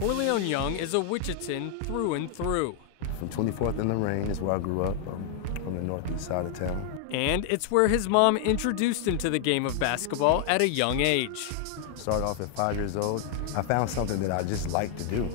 Korleone Young is a Wichitan through and through. From 24th in Lorain is where I grew up, um, from the northeast side of town. And it's where his mom introduced him to the game of basketball at a young age. Started off at five years old. I found something that I just like to do.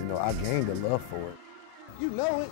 You know, I gained a love for it. You know it.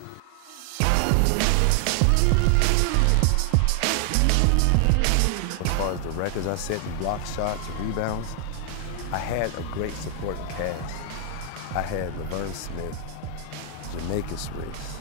As far as the records I set, the block shots, the rebounds, I had a great supporting cast. I had Laverne Smith, Jamarcus Riggs.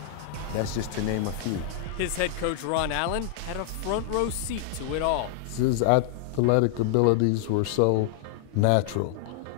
That's just to name a few. His head coach Ron Allen had a front row seat to it all. His athletic abilities were so natural.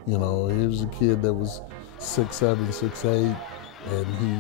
You know, he was a kid that was six seven, six eight, and he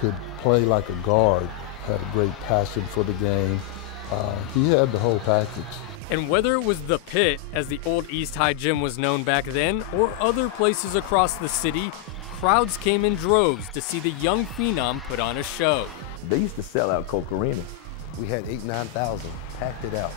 could play like a guard. Had a great passion for the game. Uh, he had the whole package. And whether it was the pit, as the old East High Gym was known back then, or other places across the city, crowds came in droves to see the young phenom put on a show. They used to sell out Koch Arena. We had eight, 9,000, packed it out.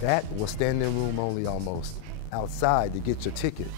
That was standing room only almost, outside to get your ticket.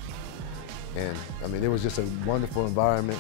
And I mean, it was just a wonderful environment,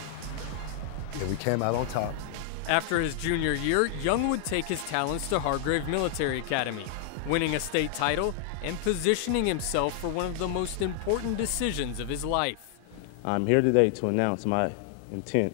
and we came out on top. After his junior year, Young would take his talents to Hargrave Military Academy, winning a state title and positioning himself for one of the most important decisions of his life. I'm here today to announce my intent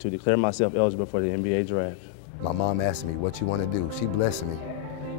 to declare myself eligible for the NBA draft. My mom asked me, what you want to do? She blessed me.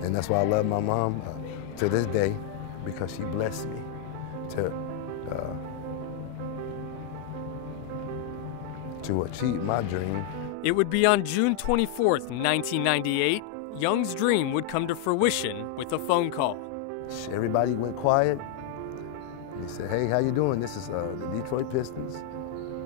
And that's why I love my mom uh, to this day, because she blessed me to, uh, to achieve my dream. It would be on June 24th, 1998, Young's dream would come to fruition with a phone call. Everybody went quiet. He said, hey, how you doing? This is uh, the Detroit Pistons.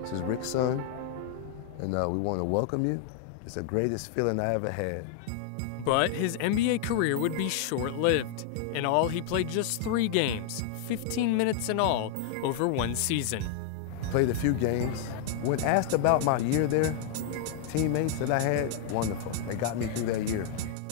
This is Rick Sund, and uh, we want to welcome you. It's the greatest feeling I ever had. But his NBA career would be short-lived. In all, he played just three games, 15 minutes in all, over one season. Played a few games. When asked about my year there, teammates that I had, wonderful. They got me through that year.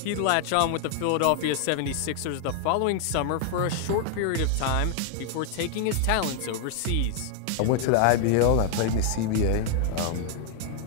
He'd latch on with the Philadelphia 76ers the following summer for a short period of time before taking his talents overseas. I went to the IBL, I played in the CBA. Um,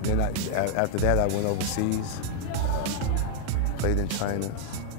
then I, after that, I went overseas, uh, played in China,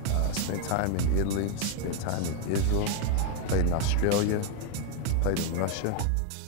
uh, spent time in Italy, spent time in Israel, played in Australia, played in Russia.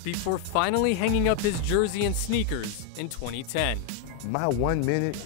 Before finally hanging up his jersey and sneakers in 2010. My one minute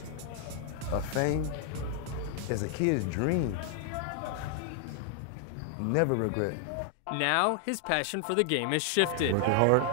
of fame is a kid's dream. Never regret. Now, his passion for the game has shifted. Working hard.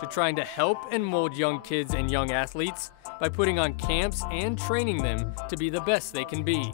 To trying to help and mold young kids and young athletes by putting on camps and training them to be the best they can be.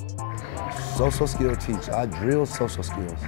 Social skill teach. I drill social skills.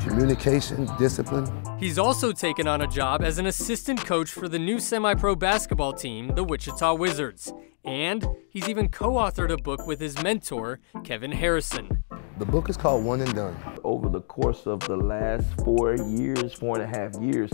Communication, discipline. He's also taken on a job as an assistant coach for the new semi-pro basketball team, the Wichita Wizards. And he's even co-authored a book with his mentor, Kevin Harrison. The book is called One and Done. Over the course of the last four years, four and a half years,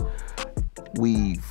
we've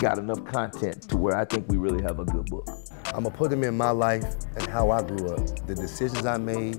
got enough content to where I think we really have a good book. I'm gonna put them in my life and how I grew up, the decisions I made,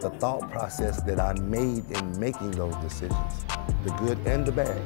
the thought process that I made in making those decisions, the good and the bad.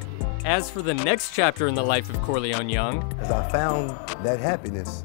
As for the next chapter in the life of Korleone Young, as I found that happiness,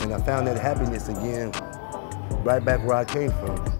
and I found that happiness again right back where I came from.